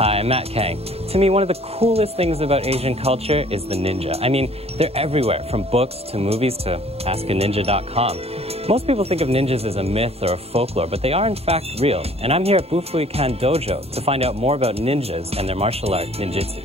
I'm Matt Kang. To me, one of the coolest things about Asian culture is the ninja. I mean, they're everywhere, from books to movies to askaninja.com. Most people think of ninjas as a myth or a folklore, but they are in fact real. And I'm here at Bufuikan Dojo to find out more about ninjas and their martial art, ninjutsu.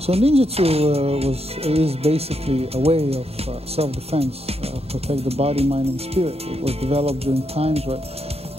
So ninjutsu uh, was is basically a way of uh, self-defense, uh, protect the body, mind, and spirit. It was developed during times where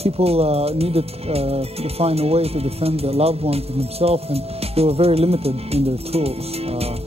people uh, needed uh, to find a way to defend their loved ones and themselves, and they were very limited in their tools. Uh,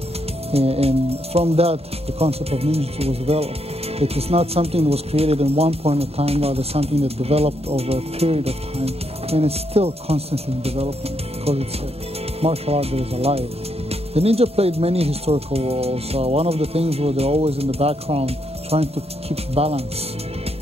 and, and from that, the concept of ninjutsu was developed. It is not something that was created in one point of time, rather something that developed over a period of time, and it's still constantly developing because it's a martial art that is alive. The ninja played many historical roles. Uh, one of the things where they're always in the background trying to keep balance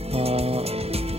uh,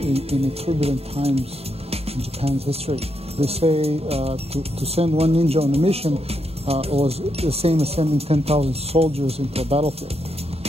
in, in turbulent times in Japan's history. They say uh, to, to, send one ninja on a mission uh, was the same as sending 10,000 soldiers into a battlefield.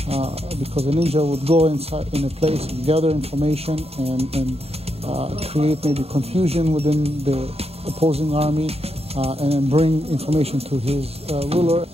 Uh, because a ninja would go inside in a place and gather information and, and uh, create maybe confusion within the opposing army uh, and bring information to his uh, ruler.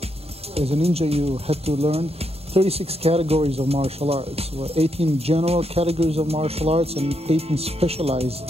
As a ninja, you had to learn 36 categories of martial arts, 18 general categories of martial arts, and 18 specialized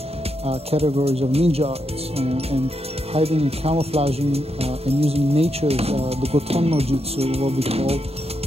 uh, categories of ninja arts. And, and hiding and camouflaging uh, and using nature's, uh, the Goton no Jutsu, what we call,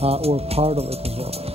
uh, were part of it as well.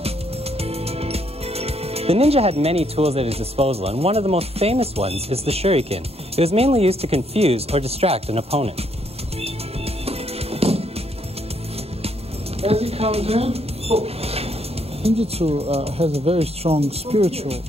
The ninja had many tools at his disposal, and one of the most famous ones is the shuriken. It was mainly used to confuse or distract an opponent. As he comes in, Ninjutsu uh, has a very strong spiritual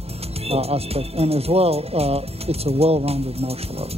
uh, aspect, and as well, uh, it's a well-rounded martial art.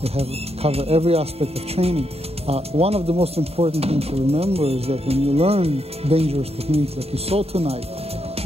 They have cover every aspect of training. Uh, one of the most important things to remember is that when you learn dangerous techniques like you saw tonight,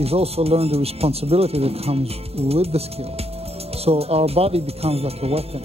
is also learn the responsibility that comes with the skill. So our body becomes like a weapon.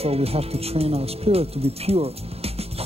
So we have to train our spirit to be pure.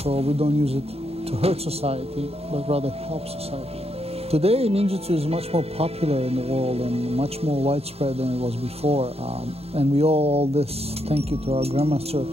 So we don't use it to hurt society, but rather help society. Today, ninjutsu is much more popular in the world and much more widespread than it was before. Um, and we owe all this thank you to our grandmaster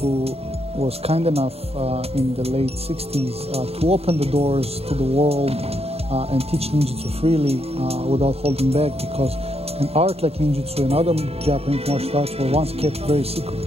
who was kind enough uh, in the late 60s uh, to open the doors to the world uh, and teach ninjutsu freely uh, without holding back because an art like ninjutsu and other Japanese martial arts were once kept very secret.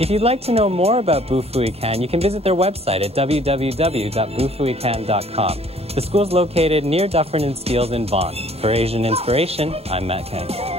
If you'd like to know more about Bufuikan, you can visit their website at www.bufuikan.com. The school is located near Dufferin and Steeles in Vaughan. For Asian Inspiration, I'm Matt Kang.